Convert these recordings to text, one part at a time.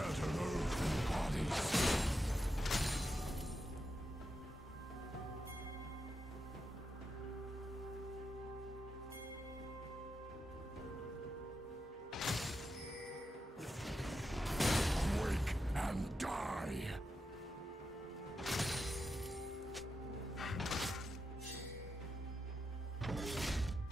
Shelter those bodies.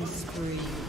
Killing spree.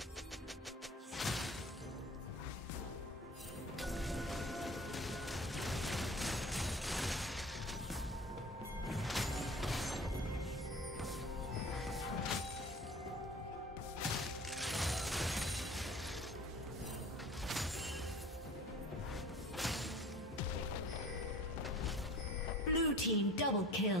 Team double kill.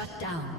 Shut down.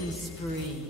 Killing spree.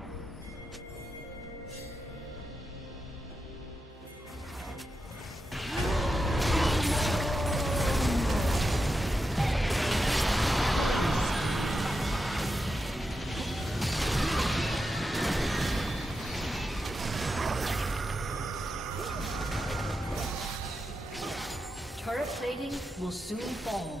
Plating will soon fall.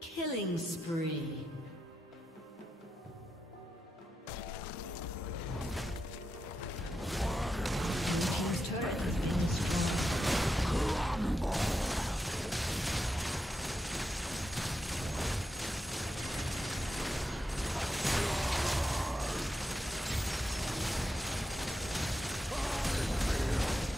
Killing spree.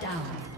Down.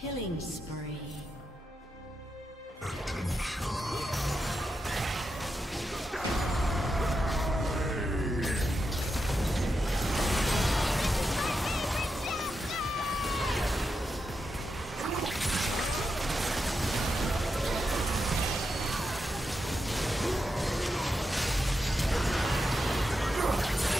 Killing spree.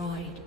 Destroyed.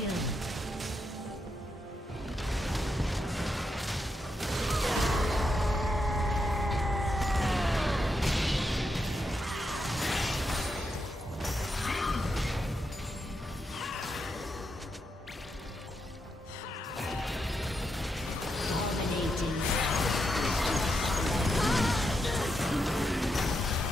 Kill.